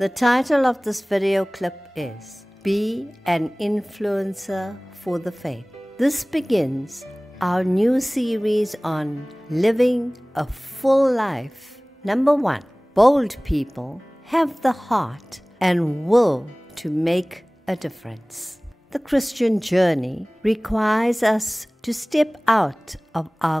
The title of this video clip is Be an Influencer for the Faith. This begins our new series on living a full life. Number one, bold people have the heart and will to make a difference. The Christian journey requires us to step out of our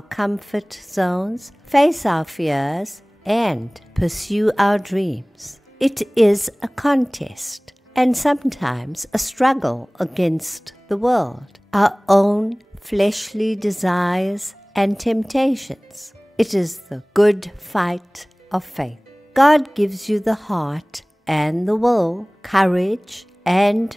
comfort zones, face our fears, and pursue our dreams. It is a contest and sometimes a struggle against the world, our own fleshly desires and temptations. It is the good fight of faith. God gives you the heart and the will, courage and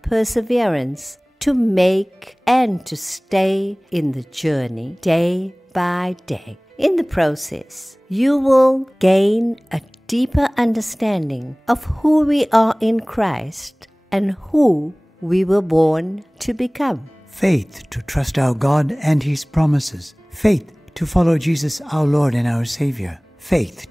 perseverance to make and to stay in the journey day by day. In the process, you will gain a deeper understanding of who we are in Christ and who we were born to become. Faith to trust our God and His promises. Faith to follow Jesus our Lord and our Savior. Faith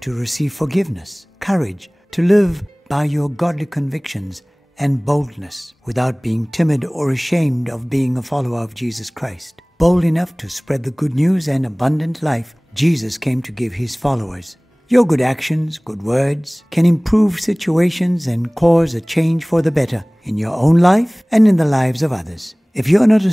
to receive forgiveness. Courage to live by your godly convictions and boldness without being timid or ashamed of being a follower of Jesus Christ. Bold enough to spread the good news and abundant life Jesus came to give his followers. Your good actions, good words can improve situations and cause a change for the better in your own life and in the lives of others. If you're not a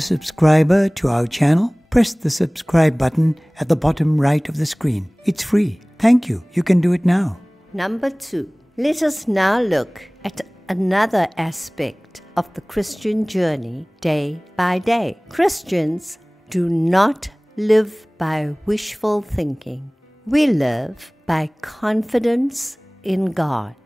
subscriber to our channel, press the subscribe button at the bottom right of the screen. It's free. Thank you. You can do it now. Number two, let us now look at another aspect of the Christian journey day by day. Christians do not live by wishful thinking. We live by confidence in God.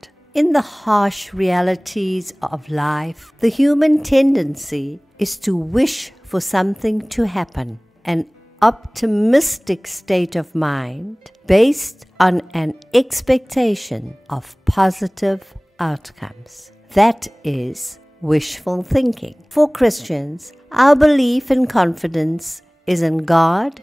In the harsh realities of life, the human tendency is to wish for something to happen. An optimistic state of mind based on an expectation of positive outcomes. That is wishful thinking. For Christians, our belief and confidence is in God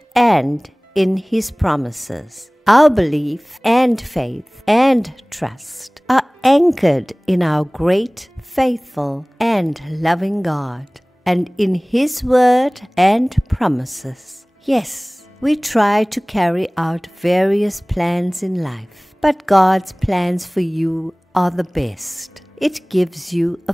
and in His promises. Our belief and faith and trust are anchored in our great, faithful, and loving God and in His word and promises. Yes, we try to carry out various plans in life, but God's plans for you are the best. It gives you a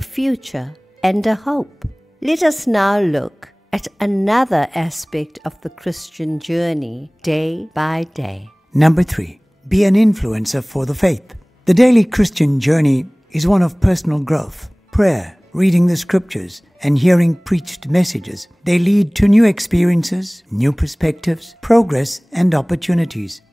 future and a hope. Let us now look at another aspect of the Christian journey day by day. Number three, be an influencer for the faith. The daily Christian journey is one of personal growth, prayer, reading the scriptures, and hearing preached messages. They lead to new experiences, new perspectives, progress, and opportunities,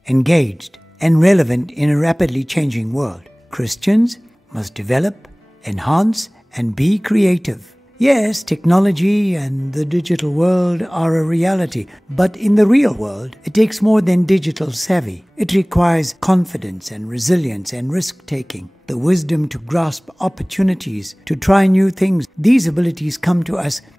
engaged and relevant in a rapidly changing world. Christians must develop, enhance, and be creative Yes, technology and the digital world are a reality, but in the real world, it takes more than digital savvy. It requires confidence and resilience and risk taking, the wisdom to grasp opportunities, to try new things. These abilities come to us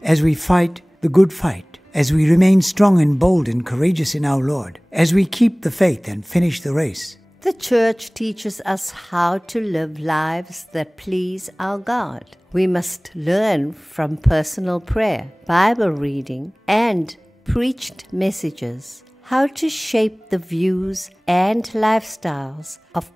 as we fight the good fight, as we remain strong and bold and courageous in our Lord, as we keep the faith and finish the race. The church teaches us how to live lives that please our God. We must learn from personal prayer, Bible reading, and preached messages how to shape the views and lifestyles of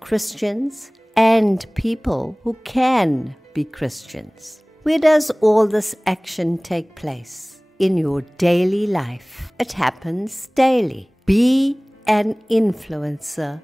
Christians and people who can be Christians. Where does all this action take place? In your daily life. It happens daily. Be an influencer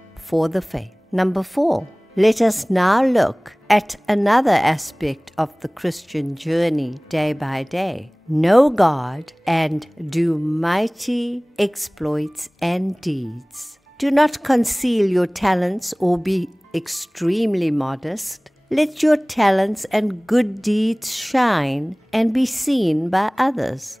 for the faith. Number four, let us now look at another aspect of the Christian journey day by day. Know God and do mighty exploits and deeds. Do not conceal your talents or be extremely modest. Let your talents and good deeds shine and be seen by others.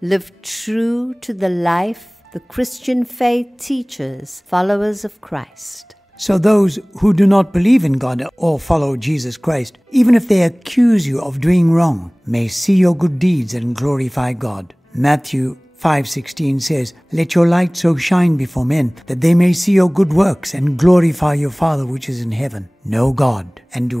Live true to the life the Christian faith teaches followers of Christ. So those who do not believe in God or follow Jesus Christ, even if they accuse you of doing wrong, may see your good deeds and glorify God. Matthew 5:16 says, "Let your light so shine before men that they may see your good works and glorify your Father which is in heaven. Know God and do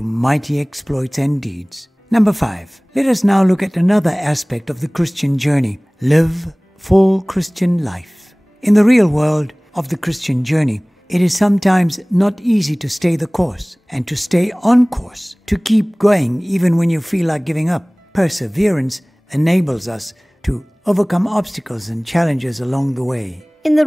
mighty exploits and deeds." Number 5. Let us now look at another aspect of the Christian journey. Live full Christian life. In the real world of the Christian journey, it is sometimes not easy to stay the course and to stay on course, to keep going even when you feel like giving up. Perseverance enables us to overcome obstacles and challenges along the way. In the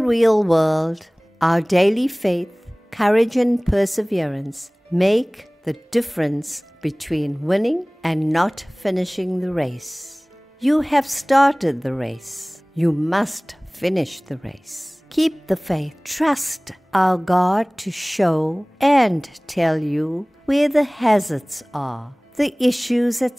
real world, our daily faith, courage, and perseverance make the difference between winning and not finishing the race. You have started the race. You must finish the race. Keep the faith. Trust our God to show and tell you where the hazards are, the issues at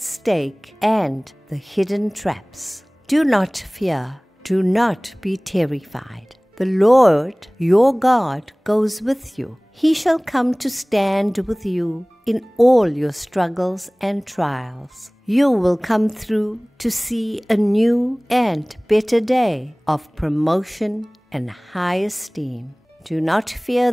stake, and the hidden traps. Do not fear. Do not be terrified. The Lord your God goes with you. He shall come to stand with you in all your struggles and trials. You will come through to see a new and better day of promotion and high esteem. Do not fear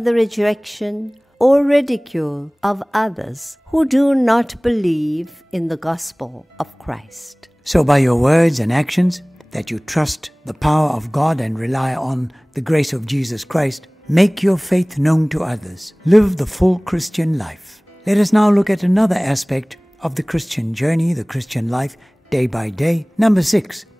the rejection or ridicule of others who do not believe in the gospel of Christ. So, by your words and actions, that you trust the power of God and rely on the grace of Jesus Christ, make your faith known to others. Live the full Christian life. Let us now look at another aspect of the Christian journey, the Christian life, day by day. Number six,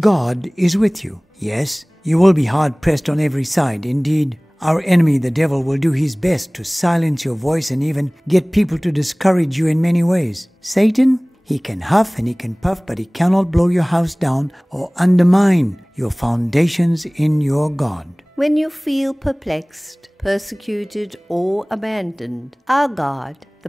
God is with you. Yes, you will be hard pressed on every side. Indeed, our enemy, the devil, will do his best to silence your voice and even get people to discourage you in many ways. Satan he can huff and he can puff, but he cannot blow your house down or undermine your foundations in your God. When you feel perplexed, persecuted, or abandoned, our God, the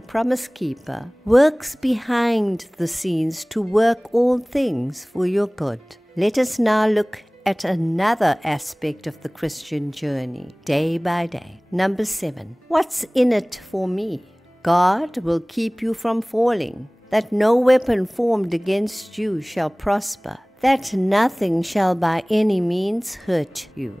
promise keeper, works behind the scenes to work all things for your good. Let us now look at another aspect of the Christian journey, day by day. Number seven, what's in it for me? God will keep you from falling that no weapon formed against you shall prosper, that nothing shall by any means hurt you.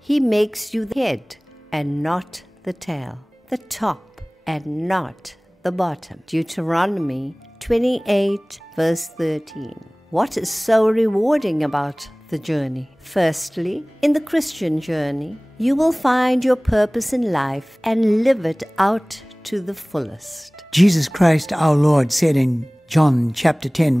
He makes you the head and not the tail, the top and not the bottom. Deuteronomy 28, verse 13. What is so rewarding about the journey? Firstly, in the Christian journey, you will find your purpose in life and live it out to the fullest. Jesus Christ our Lord said in John chapter 10,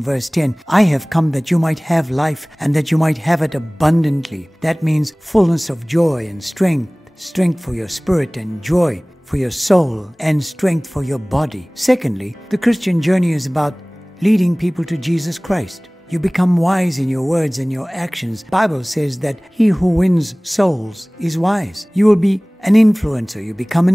verse 10 I have come that you might have life and that you might have it abundantly. That means fullness of joy and strength, strength for your spirit and joy for your soul and strength for your body. Secondly, the Christian journey is about leading people to Jesus Christ. You become wise in your words and your actions. Bible says that he who wins souls is wise. You will be an influencer. You become an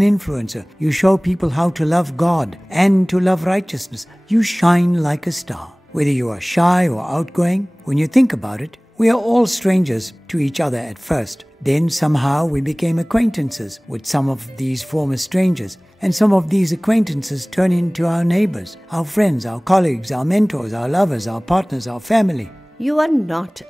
influencer. You show people how to love God and to love righteousness. You shine like a star. Whether you are shy or outgoing, when you think about it, we are all strangers to each other at first. Then somehow we became acquaintances with some of these former strangers. And some of these acquaintances turn into our neighbors, our friends, our colleagues, our mentors, our lovers, our partners, our family. You are not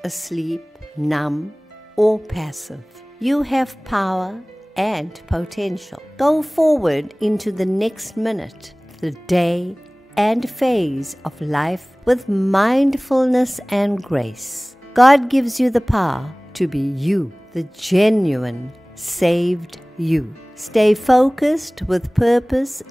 asleep, numb, or passive. You have power and potential. Go forward into the next minute, the day, and phase of life with mindfulness and grace. God gives you the power to be you, the genuine, saved you. Stay focused with purpose,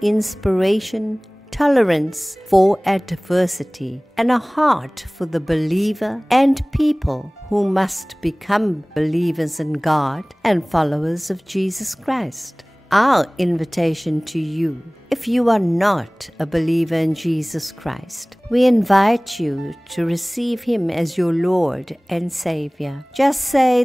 inspiration, tolerance for adversity, and a heart for the believer and people who must become believers in God and followers of Jesus Christ our invitation to you. If you are not a believer in Jesus Christ, we invite you to receive Him as your Lord and Savior. Just say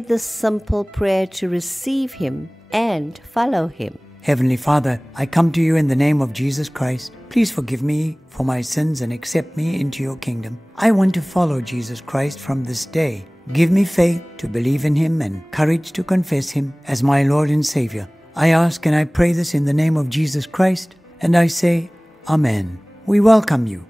the simple prayer to receive Him and follow Him. Heavenly Father, I come to you in the name of Jesus Christ. Please forgive me for my sins and accept me into your kingdom. I want to follow Jesus Christ from this day. Give me faith to believe in Him and courage to confess Him as my Lord and Savior. I ask and I pray this in the name of Jesus Christ, and I say, Amen. We welcome you.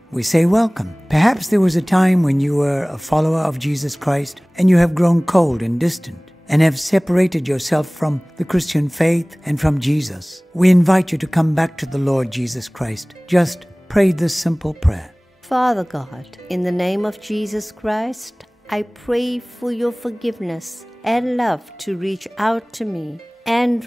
We say welcome. Perhaps there was a time when you were a follower of Jesus Christ and you have grown cold and distant. and have separated yourself from the Christian faith and from Jesus, we invite you to come back to the Lord Jesus Christ. Just pray this simple prayer. Father God, in the name of Jesus Christ, I pray for your forgiveness and love to reach out to me and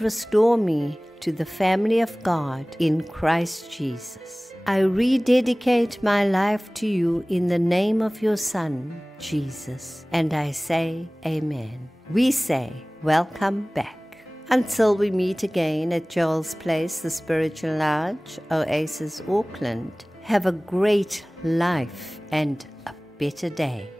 restore me to the family of God in Christ Jesus. I rededicate my life to you in the name of your Son, Jesus, and I say, Amen. We say, Welcome back. Until we meet again at Joel's Place, the Spiritual Lounge, Oasis, Auckland, have a great life and a better day.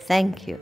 Thank you.